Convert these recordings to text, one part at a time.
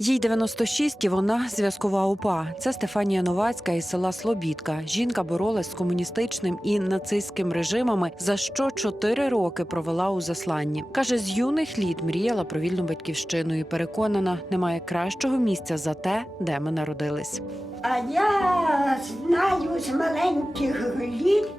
Їй 96 і вона зв'язкова УПА. Це Стефанія Новацька із села Слобідка. Жінка боролась з комуністичним і нацистським режимами, за що чотири роки провела у засланні. Каже, з юних літ мріяла про вільну батьківщину і переконана, немає кращого місця за те, де ми народились. А я знаю з маленьких літ,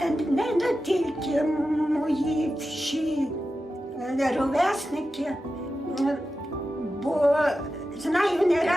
та не тільки мої всі е, ровесники,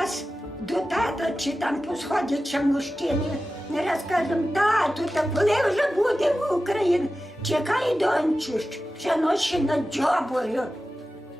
раз до тата, чи там посходяться мужчини, не раз кажуть, тату, та коли вже буде в Україні? Чекай, дончу, ще ночі над джобою,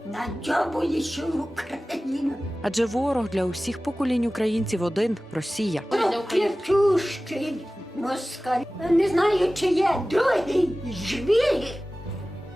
над джобою, що в Україну. Адже ворог для усіх поколінь українців один Росія. Проклятущий москаль. Не знаю, чи є другий звір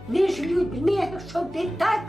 між людьми, щоб і так.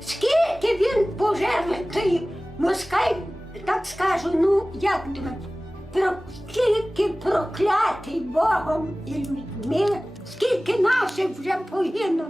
Скільки він пожертв, той москаль, так скажу, ну як думаю, про скільки проклятий Богом і людьми, скільки наших вже загинуло,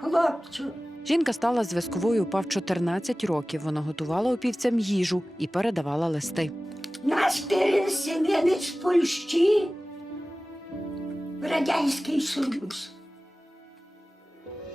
хлопців. Жінка стала зв'язковою УПА в 14 років. Вона готувала опівцям їжу і передавала листи. Нас переселили з Польщі в Радянський Союз.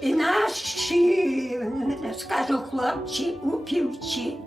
І наші, скажу, хлопці упівці,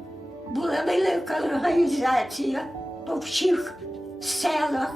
була велика організація по всіх селах.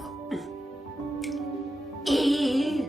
І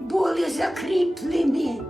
були закріплені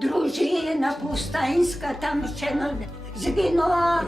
дружина Пустанська, там ще на звіно,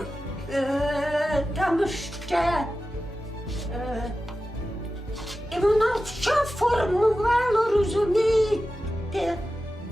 е, там ще. Е, і воно що формувало, розумієте,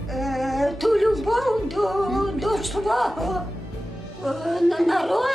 е, ту любов до, до свого 哪路？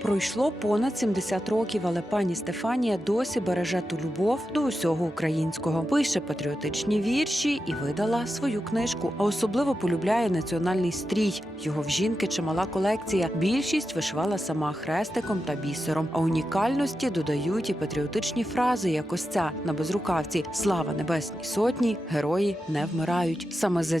Пройшло понад 70 років, але пані Стефанія досі береже ту любов до усього українського. Пише патріотичні вірші і видала свою книжку. А особливо полюбляє національний стрій. Його в жінки чимала колекція. Більшість вишивала сама хрестиком та бісером. А унікальності додають і патріотичні фрази, як ось ця на безрукавці: Слава Небесній Сотні, герої не вмирають. Саме за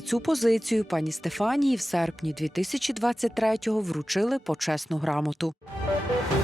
цю позицію пані Стефанії в серпні 2023-го вручили почесну грамоту. Thank you.